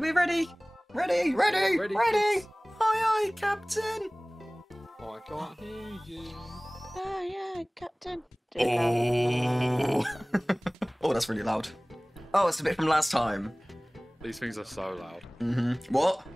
Are we ready? Ready, ready, Ready, ready. kids. Aye, aye, Captain. Oh, I can't hear you. Oh yeah, Captain. Do it now. Oh. oh, that's really loud. Oh, it's a bit from last time. These things are so loud. Mm-hmm. What?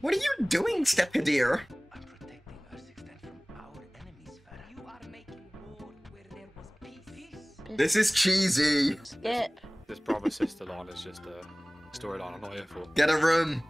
What are you doing, Stepadir? I'm protecting Urzikstan from our enemies, Farah. You are making war where there was peace. This is cheesy. Skip. This brother sister line is just a storyline I'm not here for. Get a room.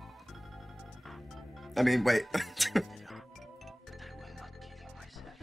I mean, wait. I will not kill you myself.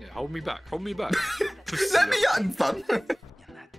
Yeah, hold me back. Hold me back. Let me have fun. In that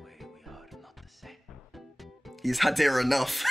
way, we are not the same. He's had here enough.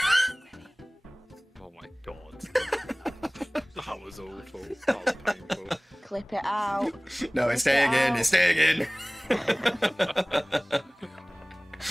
Oh my god. that was awful. That was painful. Clip it out. no, it's staying in. It's staying in.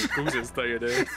Of course it's staying in.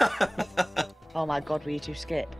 Oh my god, will you two skip?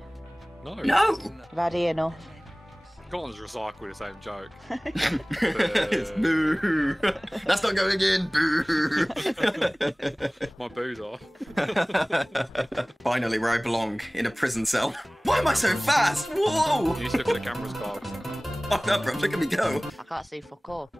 No. no. I've had enough. Can't just recycle the same joke. It's Boo. That's not going in. Boo. My booze off. Finally, where I belong, in a prison cell. Why am I so fast? Whoa! You need to look at the camera's card. Oh, no, bro, look at me go. I can't see fuck all.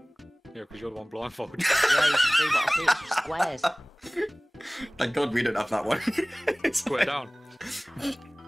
Yeah, because you're the one blindfolded. Yeah, you see what I see, it's squares. Thank God we don't have that one. It's Put it down.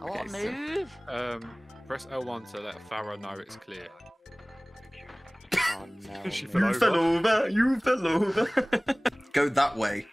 I want Okay, to so- move. Um, press L1 to let Farah know it's clear. Oh no. She fell You over. fell over. You fell over. go that way.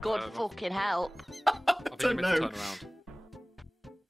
God Um, fucking help. I think you don't meant to know. turn around.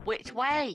Which way?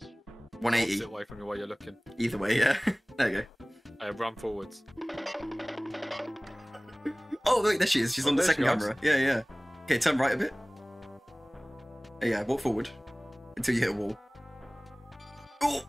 180. Sit away from the way you're looking. Either way, yeah. There you go. Uh, run forwards. Oh, wait, there she is. She's Oh, on the second camera. Yeah, yeah. Okay, turn right a bit. Yeah, yeah, walk forward until you hit a wall. Oh!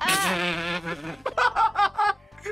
Ah!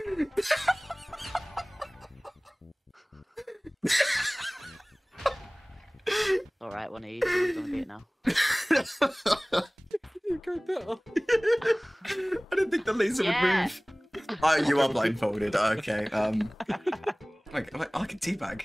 Alright, one of you two is gonna be it now. You go better. I didn't think the laser Yeah. would move. Oh, you are blindfolded. Okay. Um. Like, like, I like a teabag.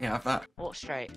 Yeah, have that. Walk straight.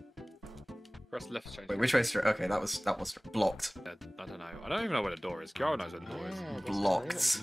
Press left straight. Wait, which way straight? Okay, that was that was blocked. Yeah, I don't know. I don't even know where the door is. Kiara knows where the door is. Yeah, this Blocked.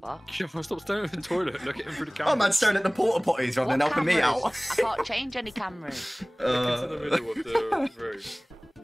What? Kiara, stop staring at the toilet. Look at him through the camera. Oh man, staring at the porta potties rather than What helping me out. I can't change any cameras. Look into the Uh, middle of the room.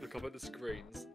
Look up at the screens.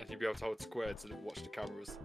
And you'll be able to hold square to watch the cameras.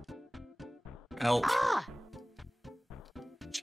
help! Ah!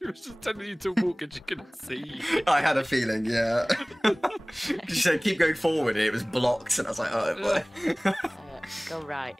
She was just telling you to walk and she couldn't see. I had a feeling, yeah. she said keep going forward, and it was blocked, and I was like, oh. boy. Uh, go right.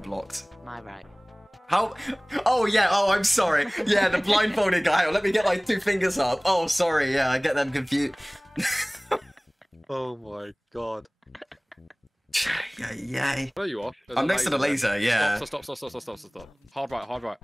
blocked. My right. How? Oh yeah. Oh, I'm sorry. Yeah, the blindfolded guy. Let me get like two fingers up. Oh, sorry. Yeah, I get them confused. Oh my god. Yeah, yeah. There you are. There's I'm next to the there. laser. Yeah. Stop, stop, stop, stop, stop, stop, stop. Hard right, hard right.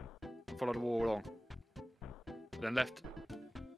Follow the wall along. Then left.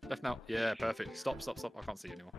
Left now. Yeah, perfect. Stop, stop, stop. I can't see you anymore.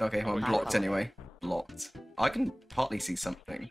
Okay, well, I'm blocked anyway. Blocked. I can partly see something.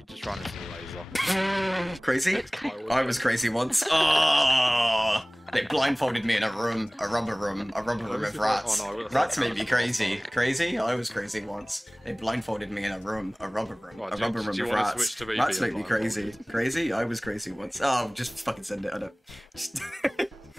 You just ran into the laser. Crazy? I was crazy once. Oh, they blindfolded me in a room, a rubber room, a rubber room Those of rats. oh, no, Rats made me crazy. Crazy? I was crazy once. They blindfolded me in a room, a rubber room, Right, a do- rubber room you of rats. to me Rats being make me crazy. Crazy? I was crazy once. Oh, just fucking send it. I don't. Just,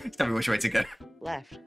just tell me which way to go. Left.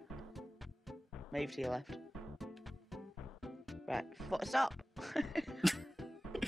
Move to your left. Right. Foot stop.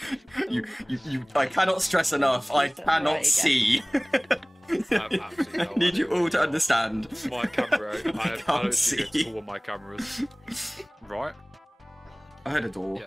You, you, you. I cannot stress enough. I cannot see. I need you all to understand. My camera. I, I, can't don't see. see. It's all my cameras. Right. I heard a door. Yeah.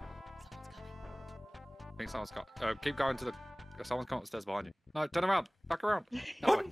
I think someone's got. Uh, keep going to the. Someone's coming upstairs behind you. No, turn around. Back around. No way.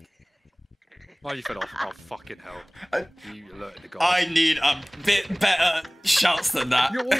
Oh, you fell off. Oh, fucking hell. I- You alerted the guy. I need a bit better shouts than that. You all,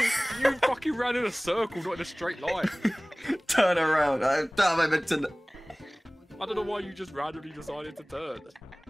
you fucking ran in a circle, not in a straight line. Turn around. I, damn, I meant to. I don't know why you just randomly decided to turn.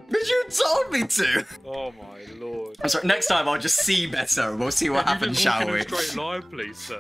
But you told me to. Oh my lord. I'm sorry. Next time I'll just see better. We'll see what Can happens, you just walk shall in we? a straight line, please, sir.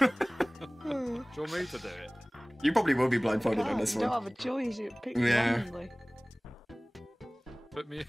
Do you want me to do it? You probably will be blindfolded on oh, this one. you don't one. have a choice. You pick Yeah. randomly. Put me.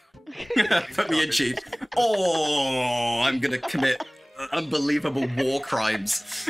Put me in chief. Oh, I'm gonna commit unbelievable war crimes.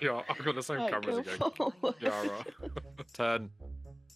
Yeah, I've got the same Right, cameras go again. forward. Yeah, right. Turn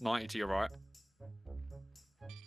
90 to your right.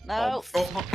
No. Oh,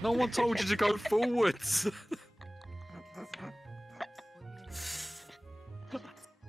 No one told you to go forwards.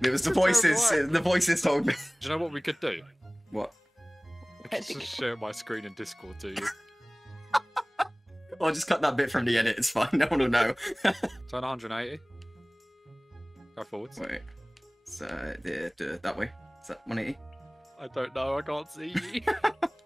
it was the voices. right. The voices told me. Do you know what we could do? What? I could just share my screen in Discord to you. I'll just cut that bit from the edit. It's fine. No one will know. Turn 180. Go forwards. Wait. So the, the, that way. Is that 180? I don't know. I can't see you.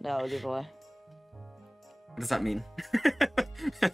No, the other way. What does that mean? the,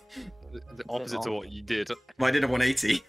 the opposite to what you did. well, I did a 180.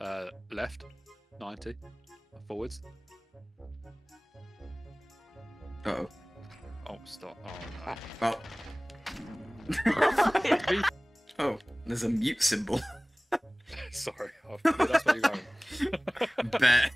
Uh, left 90. Forwards. Uh oh. Oh, stop. Oh, no. Oh, there's a mute symbol. Sorry. Oh, yeah, that's where you're going. Bet.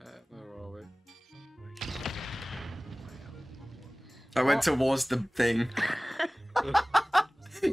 Uh, where are we? I went towards the thing.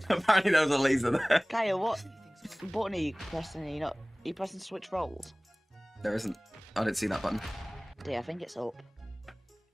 Apparently there was a laser there. Kaya, what button are you pressing? Are you not? Are you pressing switch roles? There isn't. I didn't see that button. Yeah, I think it's up.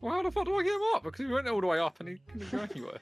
Well, how the fuck do I get him up? Because he went all the way up and he couldn't go anywhere.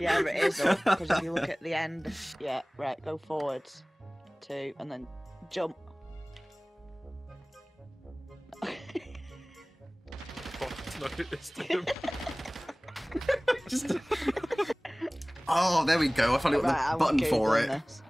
Yeah, it is. Because if you look at the end, yeah, right, go forwards, two, and then jump. Fuck, no, it's him. Just. oh, there we go. I finally got Right, the I'm button for it. this.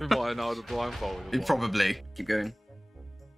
We might know the blindfold. Probably. Keep going.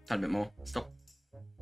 A bit more. Stop.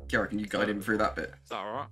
Kiara, can you guide him through that bit? Is that alright?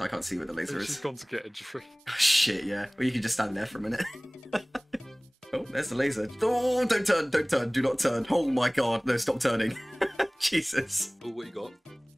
I can't see where the laser She's is. gone to get a drink. Oh, shit, yeah. Or you can just stand there for a minute. oh, there's the laser. Oh, don't turn, don't turn, do not turn. Oh my god, no, stop turning. Jesus. Oh, what you got?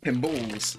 Pinballs.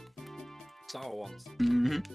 Sour ones. Mm-hmm.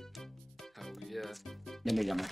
Hell yeah. Yummy, yummy.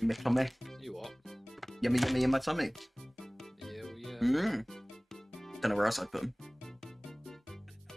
Yummy, tummy. You what? Yummy, yummy in my tummy. Yeah, yeah. Mm. Don't know where else I'd put them.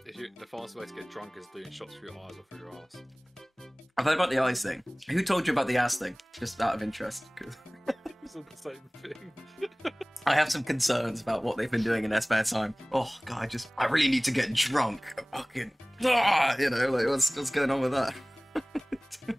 If you, the fastest way to get drunk is doing shots through your eyes or through your ass. I've heard about the eyes thing. Who told you about the ass thing? Just out of interest. 'cause It's not the same thing. I have some concerns about what they've been doing in their spare time. Oh god, I just I really need to get drunk. Fucking ah, you know, like what's what's going on with that?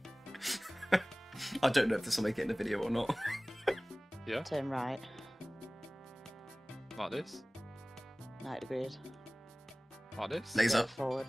I don't know if this will make it in the video or not. Yeah. Turn right, Like this? 90 degrees. Like this? Laser. Go forward.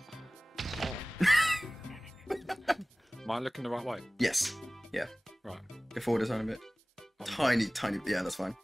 Am I looking the right way? Yes. Yeah. Right. Go forward a tiny bit. Tiny, tiny. Yeah, that's fine.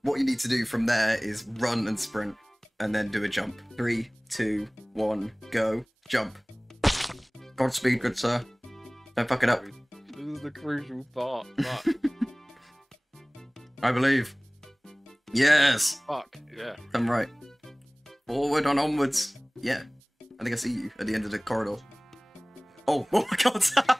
What you need to do from there is run and sprint, and then do a jump. Three, two, one, go, jump. Godspeed, good sir. Don't fuck it up. This is the crucial part. I believe. Yes. Fuck. Yeah. I'm right. Forward on onwards. Yeah. I think I see you at the end of the corridor. Oh, oh my god.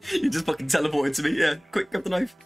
you just fucking teleported to me. Yeah. Quick, grab the knife.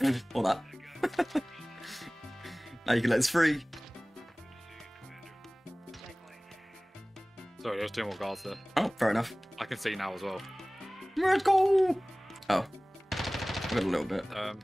All that. now you can let us free. Sorry, there's two more guards there. Oh, fair enough. I can see now as well. Let's go. Oh. I got a little bit. Um,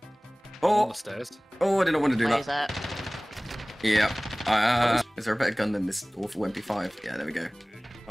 on Oh, the stairs. oh, I didn't want to do that. Laser. Yeah. Uh, is there a better gun than this awful MP5? Yeah, there we go.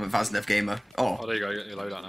I'm a Vaznev gamer. Oh, Oh. there you go. You got your loadout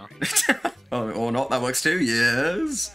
now. oh, or not. That works too. Yes.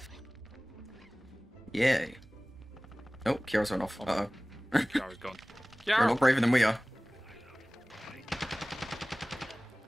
Yay. Oh, Kiara's run off. Uh oh. Gary's gone. They're a lot braver than we are.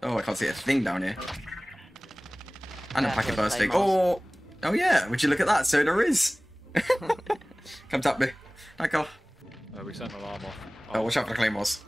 Oh, I can't see a thing down here. And a packet so bursting. claymores. Oh, oh yeah. Would you look at that? So there is. Come tap me. Back off. Uh, we sent an alarm off. Oh, watch out for the claymores.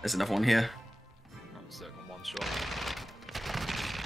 There's another one here.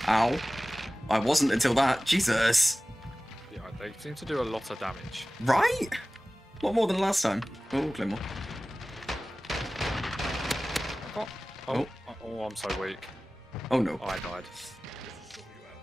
Ow. I wasn't until that. Jesus. Yeah, they seem to do a lot of damage. Right? A lot more than last time. Oh, claymore. Oh, oh, oh, oh, I'm so weak. Oh no. I died.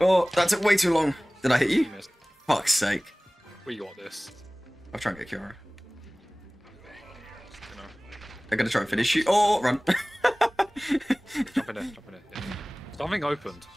Oh, that took way too long. Did I hit you? Missed. Fuck's sake. We got this. I'll try and get Kiara. They're gonna try and finish you. Oh, run. Jump in there, jump in there. Something opened.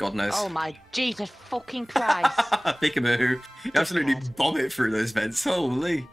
God knows. Oh my Jesus fucking Christ. Pikamoo. You absolutely God. bomb it through those vents. Holy.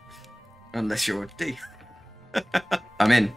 Unless you're a D. I'm in.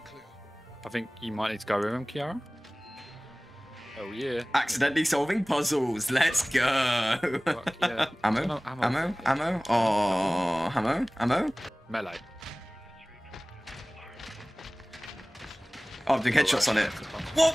I think you might need to go with him, Kiara. Oh yeah. Accidentally solving puzzles. Let's go. Fuck yeah. ammo, No, ammo. ammo, ammo. Oh, ammo, ammo. Melee. Oh, I'm doing headshots on it. Whoa!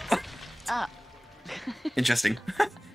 ah. Interesting.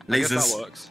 I guess Lasers. that works.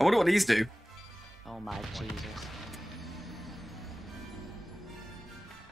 I wonder what these do. Oh my Jesus.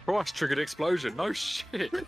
Christ triggered explosion. No shit.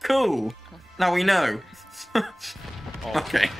Cool. Now we know. Oh, Okay.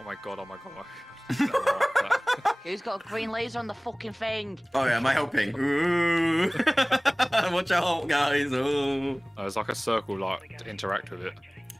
oh my god. Oh my god. Oh my god. Who's got a green laser on the fucking thing? Oh yeah, am I helping? Ooh. Watch out, guys. Ooh. Uh, it's like a circle like to interact with it.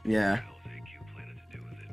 Yeah.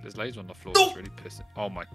There's lasers on the floor. No. It's really pissing. Oh my.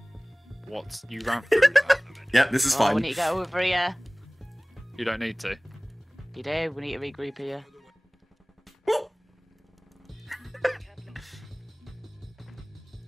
What? You ran through that. Yep, this is Oh, we need to go over here. You don't need to. You do. We need to regroup here.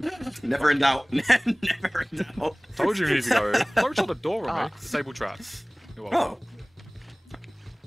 Never in doubt. Never in doubt. Told you we need to go. Don't shut the door on Ah. me. Disable traps. You're welcome.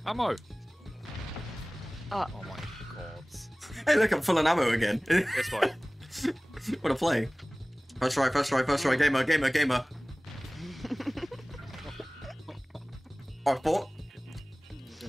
Oh. Ammo. Oh, Oh my god. Hey, look, I'm full on ammo again. This way. what a play. First try, first try, first try. Gamer, gamer, gamer. I thought,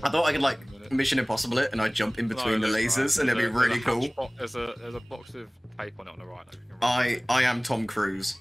I thought I could like Mission Impossible it, and I jump in between No, the there's- lasers, and it'd be a- there's really a cool. hatch There's a there's a box of tape on it on the right. that you can run. I I am Tom Cruise.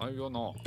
No, you're not.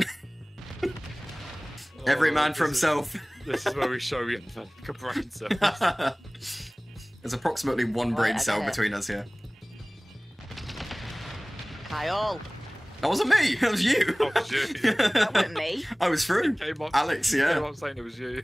Oh, Every Oh, man this for is- himself. This is where we show you like a brain cell. There's approximately one Right, brain oh, I cell between us here. Kyle. That wasn't me. That was you. That was you. That wasn't me. I was through. Up, Alex, yeah. yeah. up saying it was you.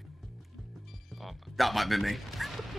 Oh, That might be been me.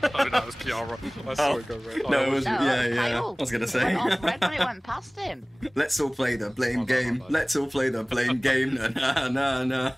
no, that was Kiara. I saw Oh. it go red. Oh, No, it oh, was was No, yeah, yeah. I was gonna It say. went off red when it went past him. Let's all play the blame Oh, no, game. no, no. Let's all play the blame game. Nah, nah, nah,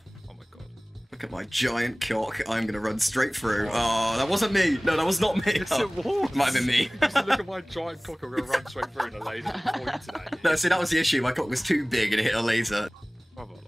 Look at my giant cock. I'm gonna run straight through. Oh, ah, that wasn't me. No, that was not me. Yes, Oh. it was. Might have been me. Just look at my giant cock. I'm gonna run straight through in a laser before you. No, see, that was the issue. My cock was too big and it hit a laser. Brother, like,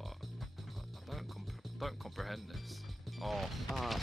I don't, comp- don't comprehend this. Oh, Oh,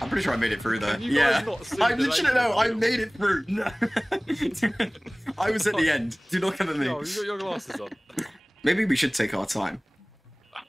I'm pretty sure I made it through though. Can you yeah. guys not I the literally laser know. I made it through. No. I was at the end. Do not come at me. no, you got your glasses on. Maybe we should take our time.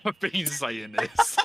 I've been saying this.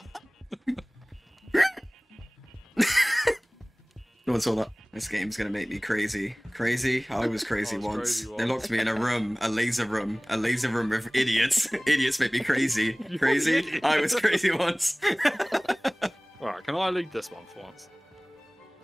No one saw that. This game's gonna make me crazy. Crazy? I was crazy I was once. crazy They locked me in a room, a laser room, a laser room with idiots. idiots make me crazy. You're Crazy? I was crazy once. Alright, can I lead this one for once?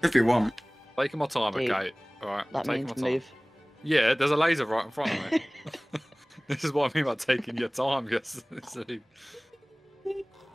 if you want. Taking my time, Dude, okay? Alright, that taking means my time. move. Yeah, there's a laser right in front of me. this is what I mean by taking your time, yes.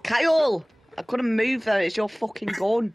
Kyle! I couldn't move though. It's your fucking gun.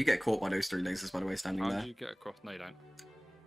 You get caught by those three lasers, by the way, standing How there. do you get across? No, you don't.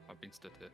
I've been stood here.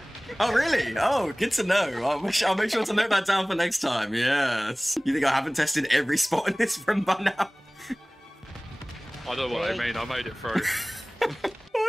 Oh, really? Oh, good to know. I'll make, sure, I'll make sure to note that down for next time. Yes. You think I haven't tested every spot in this room by now? I don't know what I mean, I made it through. Why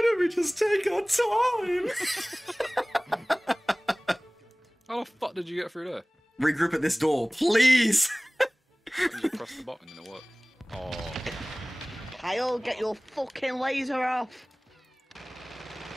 don't we just take our time? How the fuck did you get through there? Regroup at this door, please. You press the button and it worked. Oh, Kyle, get your fucking laser off.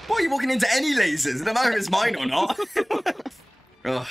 Why are you walking into any lasers? No matter if it's mine or not. Ugh.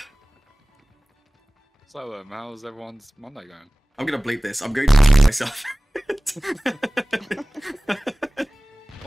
so um, how's everyone's Monday going? I'm gonna bleep this. I'm going to myself.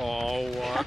Oh, what?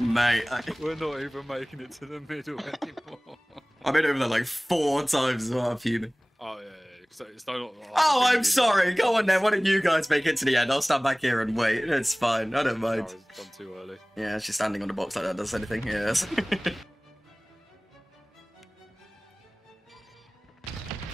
Mate, I, We're not even making it to the middle anymore. I made it over there like four times as well. I'm fuming. Oh yeah, yeah, yeah. So it's. Not, Oh, I'm sorry. Go on then. Why don't you guys make it to the end? I'll stand back here and wait. It's fine. I don't Sorry, mind. it's gone too early. Yeah, she's standing on the box like that does anything. Yes.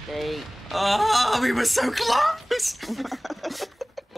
Hey. Ah, we were so close.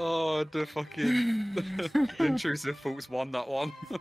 Oh, the fucking the intrusive thoughts won that one. I'm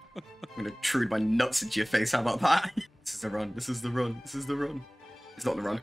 gonna intrude my nuts into your face. How about that? This is the run. This is the run. This is the run. It's not the run.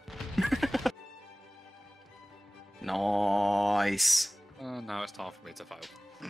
Nice. Oh, now it's time for me to fail.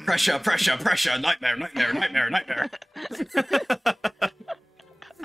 Pressure, pressure, pressure. Nightmare, nightmare, nightmare, nightmare.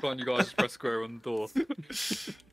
Can't you guys just press square on the door?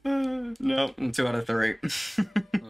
no, two out of three.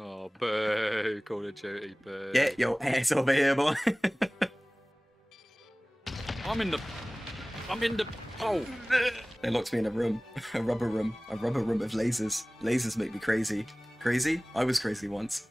Oh, boo. Call of Duty, boo. Get your ass over here, boy. I'm in the. I'm in the. Oh. they locked me in a room, a rubber room, a rubber room of lasers. Lasers make me crazy. Crazy? I was crazy once.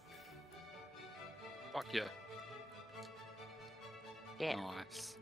Yeah. Nice.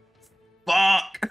Fuck!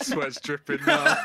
Sweat's dripping now.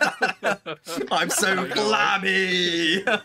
I'm so I know. clammy! now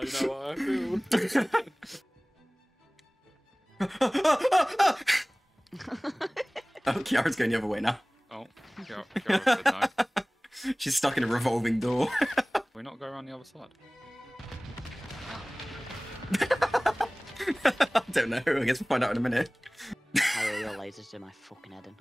you know what I feel. oh, Kiara's going the other way now. Oh, go, go over no. She's stuck in a revolving door. We're not go around the other side. I don't know. I guess we'll find out in a minute. I hear lasers do my fucking head in.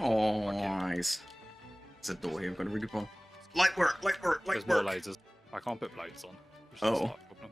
oh, nice. There's a door here. I've got to read upon. Light work, light work, light There's more lasers. I can't put blades on. Oh. a slight problem.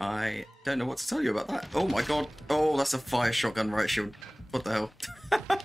I don't know what to tell you about that. Oh my god. Oh, that's a fire shotgun right shield. What the hell?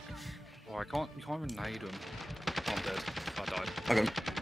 Oh, I can't. You can't even nade them. I'm dead. I died. Okay.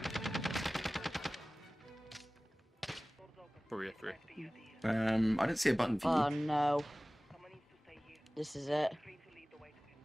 Um, I don't see a button for you. Oh no. This is it.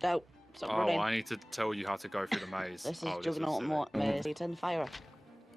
No, stop Oh, running. I need to tell you how to go through the maze. This is oh, Juggernaut it. Mo- Maze. You turn the fire off.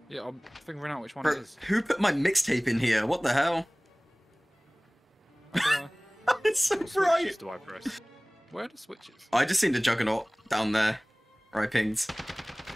Yeah, I'm figuring out which one Bro, it is. who put my mixtape in here? What the hell? How do I- it's so what bright. switches do I press? Where are the switches? I just seen the juggernaut down there. Where I pinged.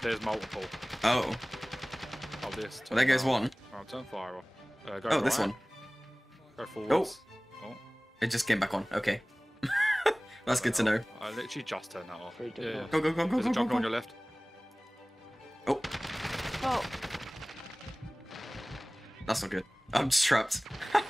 There's multiple. Oh, Oh, this. well, there goes turn one. fire- Oh, turn fire off. Uh, go Oh, this one. Go forwards. Oh. It just came back on. Okay. That's good to know. I literally just turned that off. Yeah, yeah. Go, go, go, go, There's go, a go, juggernaut on your left. Oh, Oh, that's not good. I'm just trapped.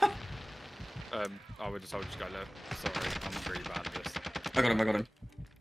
Um, I would just, I would just go left. Sorry, I'm really bad at this. I got him, I got him.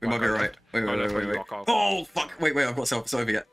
We Right, might be go right. Wait, wait, wait, wait, wait. Oh, fuck. Wait, wait, I've got self. It's over yet.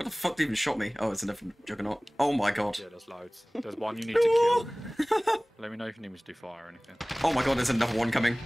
What the fuck even shot me? Oh, it's a different juggernaut. Oh my god. Yeah, there's loads. There's one you need to kill. Let me know if you need me to do fire or anything. Oh my god, there's another one coming.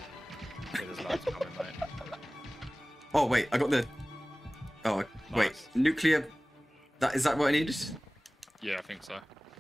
Yeah, there's loads coming, mate. Oh, wait, I got the... Oh, wait. Nuclear... That Is that what I needed? Yeah, I think so.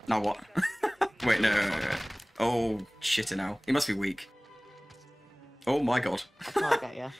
Now what? wait, no, no, no, no. Oh, shit now. He must be weak. Oh my god. I can't get you.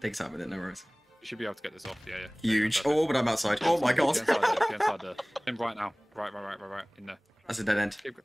Takes out with it, no worries. You should be able to get this off. Yeah, yeah. Huge. Yeah, Oh, but I'm outside. Oh my god. Get inside there. Get inside there. In right now. Right, right, right, right, right. In there. That's a dead end. Keep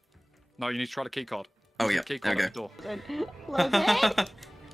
No, you need to try the key card. Oh, yeah. the Key There we at the door.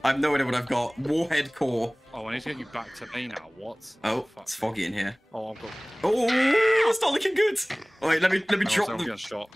I have no idea what I've got. Warhead core. Oh, I need to get you back to me now. What? Oh, oh fuck it's foggy in here. Oh, I've got. Oh, it's not looking good. Oh, wait, let me let me Hang on, drop so I'm the. getting shot.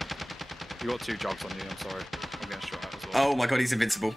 You got two jugs on you. I'm sorry. I'm getting shot at as well. Oh my god, he's invincible.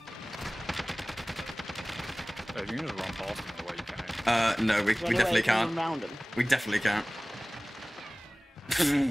Oh, you can just run past him the way you can. Uh, no, we, we definitely can't. We definitely can't.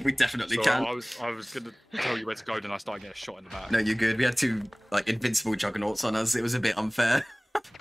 we definitely So can. I was I was gonna tell you where to go, then I started getting shot in the back. No, you're good. We had two like invincible juggernauts on us. It was a bit unfair.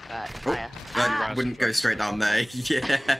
Right, Oh, fire. That Ah. wouldn't go straight down there. yeah.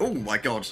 Oh my god.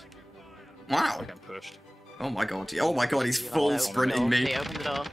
Wow. I'm getting pushed. Oh my god. Oh my god, he's full gotta open the sprinting me. Okay, open the door.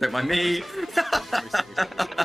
Don't mind me. Reset. Uh,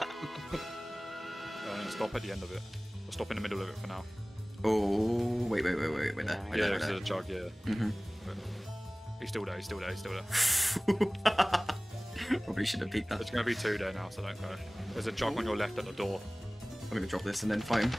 stop at the end of it. Or stop in the middle of it for now. Oh, wait, wait, wait, wait, wait there. Wait Yeah, there, there's a jug, yeah. Mhm. He's still there, he's still there, he's still there. Probably should have peeked that. There's gonna be two there now, so don't go. There's a jug on your left at the door. I'm gonna drop this and then fight him.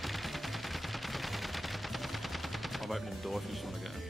I'm opening the door if you just wanna get in.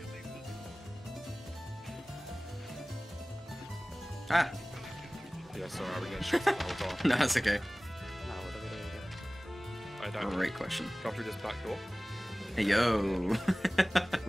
Ah, Yeah, sorry, I was getting shot at the whole time. no, that's okay. No, what do we do? I don't Great question. Come through this back door. Hey yo.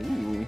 Ooh.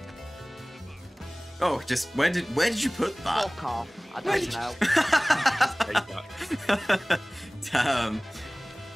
Oh, just where did where did you put that? Fuck off. I don't did know. Hate. Damn.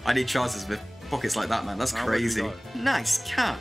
I need trousers with pockets like that, man. That's Now where do we crazy. Nice cock.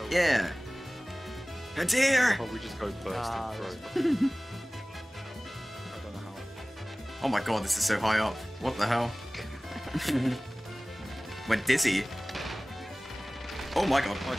Oh, Yeah. A deer. Probably just go bursting Ah, Oh my god, this is so high up. What the hell? Went dizzy. Oh my god. Like,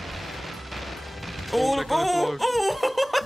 Oh, oh, oh! oh!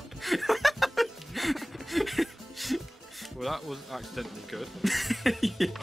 Well, that was accidentally good.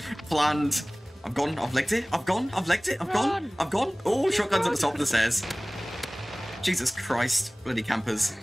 Planned. I've gone. I've licked it. I've gone. I've licked it. I've gone. I've gone. Oh, shotguns at the top of the stairs. Jesus Christ, bloody campers.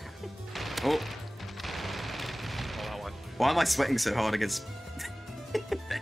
Oh, Oh, why am I sweating so hard against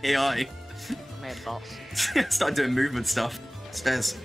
AI? Made bots. Started doing movement stuff. Stairs.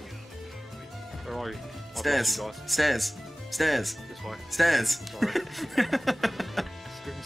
Where are you? I've Stairs. you. Stairs. Stairs. This way. Stairs. Sorry.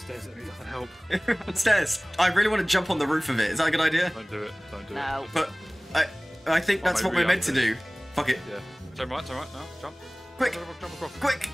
Stairs at me doesn't help. Stairs. I really want to jump on the roof of it. Is that a good idea? Don't do it. Don't do it. No. But I, I think that's what we're meant to do. Fuck it. Yeah. Turn right, turn right, now. Jump. Quick, Jump, jump across. quick.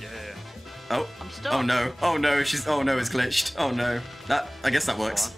Yeah. Oh. I'm stuck. Oh no. Oh no. She's. Oh no. It's glitched. Oh no. That. I guess that works.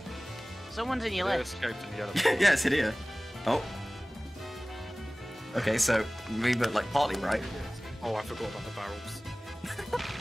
Someone's in your Yeah, leg. escaped in yeah, it's hit here. Oh. Okay, so we were like partly right. Oh, I forgot about the barrels.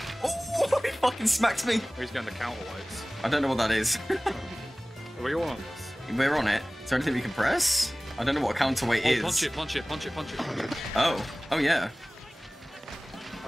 Oh, he fucking smacks me. Oh, he's going to counterweights. I don't know what that is. Are we all on this? We're on it. Is there anything we can press? I don't know what a counterweight Oh, is. punch it, punch it, punch it, punch it, punch it. Oh. Oh yeah.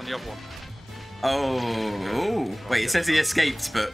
On the other one. Oh. Ooh. Wait, it says he escaped, but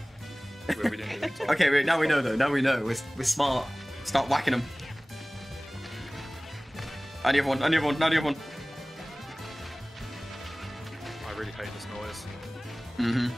Where we didn't do it in time. okay. Wait, now we know though. Now we know. We're, we're smart. Start whacking them. And the other one. And the other one. Now the other one. I really hate this noise. Mm-hmm.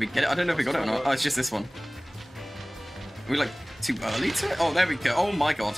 We get it. I don't know if we got it or not. Oh, it's just this one. Are we like too early to it? Oh, there we go. Oh my god.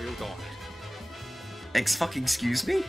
We all died. Ex fucking excuse me?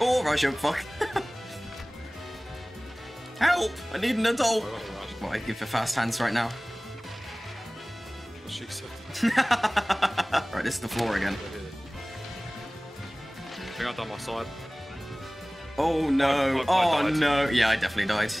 Oh, Rajok, fuck. Help! I need an adult! I got it right. What, I give for fast hands right now? What she said. right, this is the floor again. I think I've done my side. Oh no. I- I Oh died. no. Yeah, I definitely died.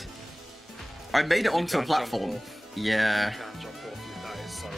I made it onto a platform. Yeah. Can't jump off you. That is so.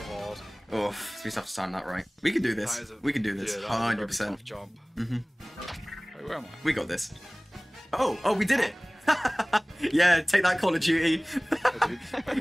Oh, we just have to time that right. We can do this. A- We can do this. Yeah, that is a very 100%. tough jump. hmm Wait, where am I? We got this. Oh, oh, we did it! yeah, take that Call of Duty. Oh,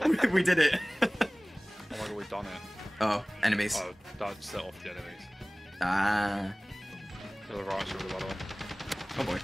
we, we did it. Oh my god, we've done it. oh, enemies. Oh, that set off the enemies. Ah. To the right shoulder, by the way. Oh boy.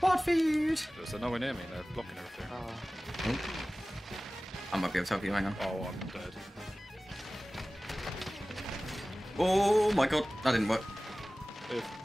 Bot feed. There's nowhere near me, they're blocking everything. I might be able to help you. Hang on. Oh, I'm dead. Oh my god, that didn't work. If everyone's there.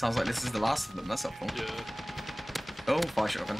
Sounds like this is the last of them. That's helpful. Yeah. Oh, fire shotgun.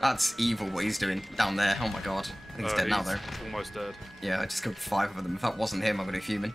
That's evil what he's doing down there. Oh my god. I think he's Uh, dead now though. Almost dead. Yeah, I just killed five of them. If that wasn't him, I'm gonna be fuming.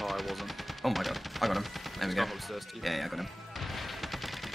No, I wasn't. Oh my god. I got him. There we go. gone upstairs, Yeah, yeah, I got him.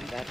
I'm dead.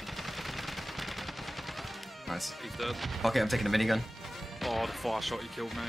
Nice. He's dead. Okay, I'm taking a minigun. Oh, the fire shot he killed me.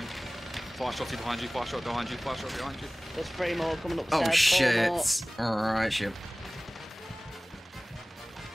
Fire shot behind you, fire shot behind you, fire shot behind you. There's three more coming up. Oh shit. Alright, shit.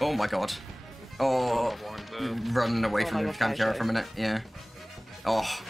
Oh my god. Oh, Another one away Oh from my the God, Kankara for a minute. Yeah. Oh.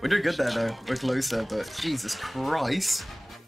We're doing good there though. We're closer, but Jesus Christ.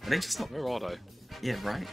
Are they just not? Where are they? Yeah, right.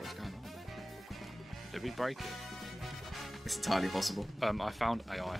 What's going on? Did we break it? It's entirely possible. Um, I found AI.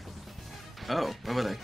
Oh, where were they?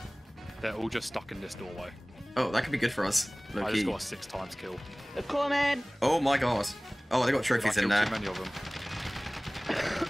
They're all just stuck in this doorway. Oh, that could be good for us. Low I key. just got a six times kill. They're coming. Oh my god. Oh, they got I trophies in there. too many of them.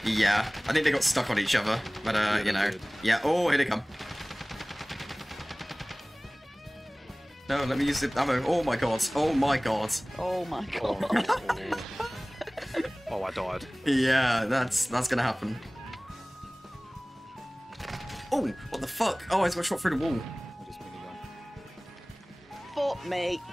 Yeah, I think they got stuck on each other, but uh, Yeah, you know. did. Yeah. Oh, here they come. No, let me use the ammo. Oh my god. Oh my god. Oh my Oh, god. oh. oh, I died. Yeah, that's that's gonna happen. Oh, what the fuck? Oh, I just got shot through the wall. I. Fuck me.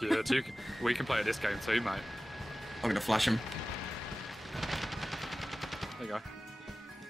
Yeah, two, we can play this game too, mate. I'm gonna flash him. There you go.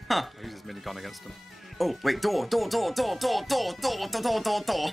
Huh. I use his minigun against him. Oh, wait, door, door, door, door, door, door, door, door, door, door, door.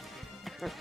I'm in.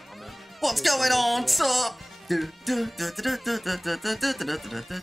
What's going on, sir? Do, do, do, do, do, do, do, do, do, do, do, do,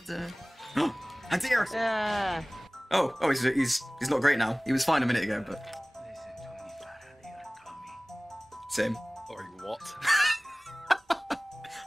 do. Hands here. Yeah. Oh, oh, he's, he's he's not great now. He was fine a minute ago, but Listen to me, Faraday, you're coming. same. Sorry, what?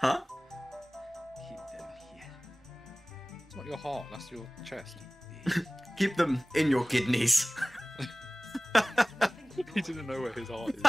Huh? Keep them here. It's not your heart, that's your chest. Keep them in your kidneys. he didn't know where his heart is.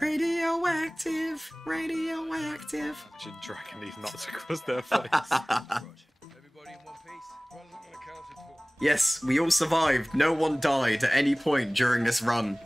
Radioactive, radioactive. Imagine dragging these nuts across their face. Everybody in one piece. Run unaccounted for. yes, we all survived. No one died at any point during this run.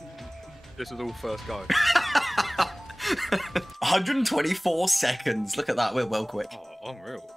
this is all first go. 124 seconds. Look at that. We're well quick. Oh.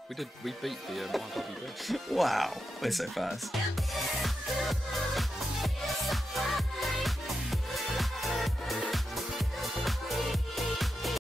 We did. We beat the um. Wow, we're so fast.